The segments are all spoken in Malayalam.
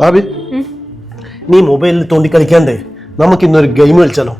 ആബി നീ മൊബൈലിൽ തോണ്ടി കളിക്കാണ്ടേ നമുക്ക് ഇന്നൊരു ഗെയിം കളിച്ചാലോ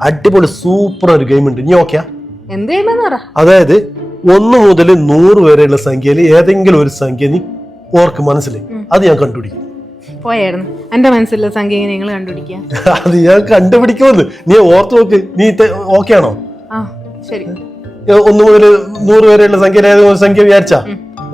അടിപൊളി സൂപ്പർ ഒരു ഗെയിം ഉണ്ട് നീ ഓക്കെയാ അതായത് ഒന്ന് മുതൽ നൂറ് വരെയുള്ള സംഖ്യയിൽ ഏതെങ്കിലും ഒരു സംഖ്യ നീ ഓർക്ക് മനസ്സിൽ. അത് ഞാൻ കണ്ടുപിടിക്കും. പോയായിരുന്നു. എന്റെ മനസ്സിലുള്ള സംഖ്യ എങ്ങനെ നിങ്ങൾ കണ്ടുപിടിക്കുക? അത് ഞാൻ കണ്ടുപിടിക്കുമെന്ന്. നീ ഓർത്ത് നോക്ക്. നീ ഓക്കെ ആണോ? ശരി. ഒന്ന് മുതൽ നൂറ് വരെയുള്ള സംഖ്യയിൽ ഏതെങ്കിലും ഒരു സംഖ്യ വിചാരിച്ചാ?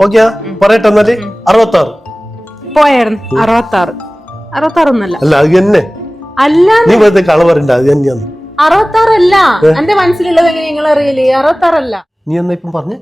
ഓക്കെയാ പറയട്ടെ എന്നാൽ? അറുപത്തി ആറ് പോയായിരുന്നു അറുപത്താറ്. ഒന്നല്ല അല്ല അത് തന്നെ അല്ല നീ വെറുതെ കള പറയണ്ട അത് തന്നെയാന്ന് അറുപത്താറല്ല. എന്റെ മനസ്സിലുള്ളത് എങ്ങനെ നിങ്ങൾ അറിയില്ലേ അറുപത്താറല്ല. നീ എന്നാ ഇപ്പം പറഞ്ഞേ?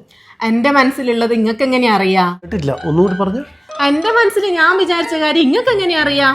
എന്റെ മനസ്സിലുള്ളത് നിങ്ങൾക്ക് എങ്ങനെ അറിയാ? കേട്ടില്ല ഒന്നുകൂടി പറഞ്ഞു. എന്റെ മനസ്സിൽ ഞാൻ വിചാരിച്ച കാര്യം നിങ്ങൾക്ക് എങ്ങനെ അറിയാ?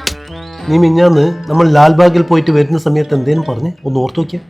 നീ മിഞ്ഞാന്ന് നമ്മൾ ലാൽബാഗിൽ പോയിട്ട് വരുന്ന സമയത്ത് എന്തേലും പറഞ്ഞേ? ഒന്ന് ഓർത്തു നോക്കിയാ.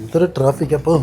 എന്തൊരു ട്രാഫിക് അപ്പോ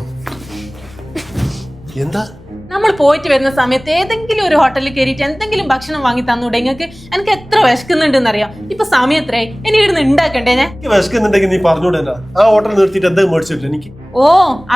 എന്താ? നമ്മൾ പോയിട്ട് വരുന്ന സമയത്ത് ഏതെങ്കിലും ഒരു ഹോട്ടലിൽ കയറിയിട്ട് എന്തെങ്കിലും ഭക്ഷണം വാങ്ങി തന്നൂടെ നിങ്ങൾക്ക്? എനിക്ക് എത്ര വിശക്കുന്നുണ്ടെന്ന് അറിയാം ഇപ്പൊ സമയം എത്രയായി? ഇനി ഇവിടുന്ന് ഉണ്ടാക്കണ്ടേ ഞാൻ? വിശക്കുന്നുണ്ടെങ്കിൽ നീ പറഞ്ഞൂടെ ആ ഹോട്ടൽ നിർത്തിയിട്ട് എന്താ മേടിച്ചിട്ടില്ല എനിക്ക്? ഓ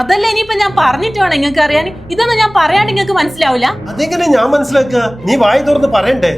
അതല്ല ഇനിയിപ്പൊ ഞാൻ പറഞ്ഞിട്ട് വേണം നിങ്ങൾക്ക് അറിയാൻ ഇതൊന്നും ഞാൻ പറയാണ്ട് നിങ്ങൾക്ക് മനസ്സിലാവില്ല അതെങ്ങനെ ഞാൻ മനസ്സിലാക്കുക? നീ വായി തുറന്ന് പറയണ്ടേ?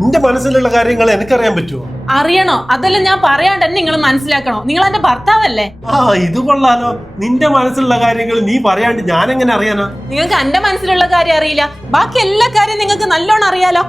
നിന്റെ മനസ്സിലുള്ള കാര്യങ്ങൾ എനിക്കറിയാൻ പറ്റുമോ അറിയണോ? അതെല്ലാം ഞാൻ പറയാണ്ട് തന്നെ നിങ്ങൾ മനസ്സിലാക്കണോ? നിങ്ങൾ എന്റെ ഭർത്താവല്ലേ? ആ ഇത് കൊള്ളാലോ. നിന്റെ മനസ്സിലുള്ള കാര്യങ്ങൾ നീ പറയാണ്ട് ഞാൻ എങ്ങനെ അറിയാനാ? നിങ്ങൾക്ക് എന്റെ മനസ്സിലുള്ള കാര്യം അറിയില്ല. ബാക്കി എല്ലാ കാര്യം നിങ്ങൾക്ക് നല്ലോണം അറിയാലോ.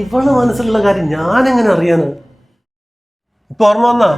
ഇവൾ മനസ്സിലുള്ള കാര്യം ഞാൻ എങ്ങനെ അറിയാനാ? ഇപ്പൊ ഓർമ്മ വന്നാ?